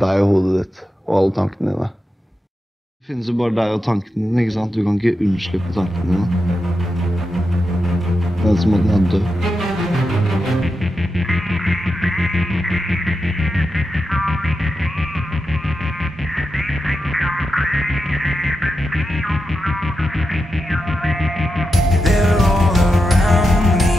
deg og hodet ditt og alle tankene dine. Det finnes jo bare deg og tankene dine. ikke sant? Du kan ikke unnslippe tankene dine. Det er som at den er død.